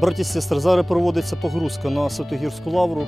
Браті сестри, зараз проводиться погрузка на Святогірську лавру.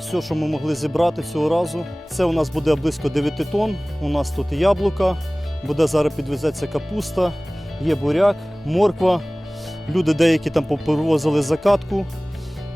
Все, що ми могли зібрати цього разу. Це у нас буде близько 9 тонн. У нас тут яблука, буде зараз підвезеться капуста, є буряк, морква. Люди деякі там привозили закатку,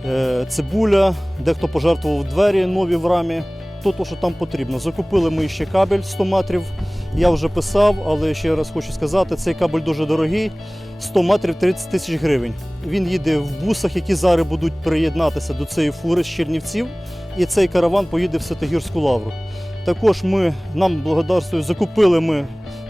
е, цибуля, дехто пожертвував двері нові в рамі. То, то, що там потрібно. Закупили ми ще кабель 100 метрів. Я вже писав, але ще раз хочу сказати, цей кабель дуже дорогий. 100 метрів 30 тисяч гривень. Він їде в бусах, які зараз будуть приєднатися до цієї фури з Чернівців, і цей караван поїде в Святогірську лавру. Також ми нам благодарствую, закупили ми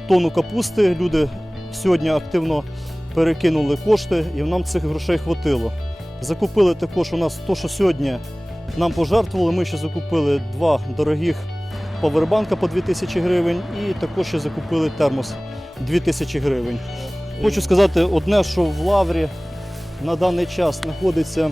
тонну капусти. Люди сьогодні активно перекинули кошти, і нам цих грошей хватило. Закупили також у нас то, що сьогодні нам пожертвували. Ми ще закупили два дорогих павербанка по 2000 гривень, і також ще закупили термос 2000 гривень. Хочу сказати одне, що в Лаврі на даний час знаходиться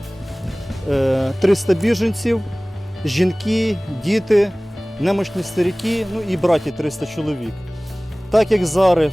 е, 300 біженців, жінки, діти, немощні старіки, ну і браті 300 чоловік. Так як зараз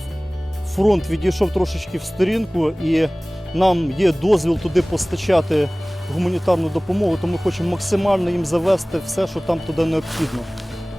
фронт відійшов трошечки в сторінку і нам є дозвіл туди постачати гуманітарну допомогу, то ми хочемо максимально їм завести все, що там туди необхідно.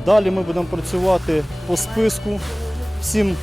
Далі ми будемо працювати по списку. Всім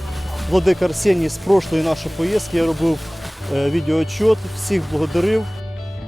Владик Арсеній з прошлої нашої поїздки я робив е, відеоотчет, всіх благодарив.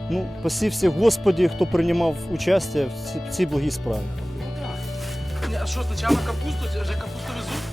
Ну, Пасівся Господі, хто приймав участь в цій благій справі. А що, спочатку капусту, вже капусту везуть?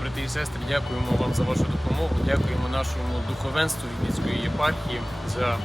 Брати і сестри, дякуємо вам за вашу допомогу. Дякуємо нашому духовенству Вінницької єпархії за е,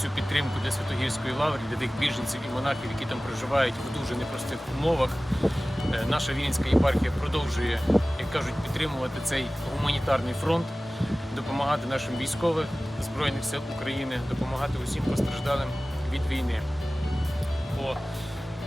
цю підтримку для Святогірської лаври, для тих біженців і монахів, які там проживають в дуже непростих умовах. Е, наша Вінницька єпархія продовжує, як кажуть, підтримувати цей гуманітарний фронт, допомагати нашим військовим Збройних сил України, допомагати усім постраждалим від війни. По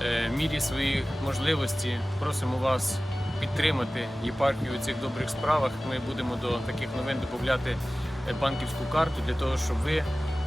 е, мірі своїх можливостей просимо вас підтримати єпархію у цих добрих справах. Ми будемо до таких новин додати е, банківську карту для того, щоб ви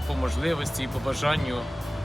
по можливості і по бажанню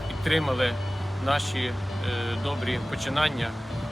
підтримали наші е, добрі починання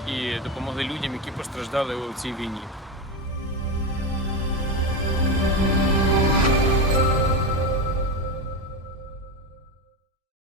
і допомогли людям, які постраждали у цій війні.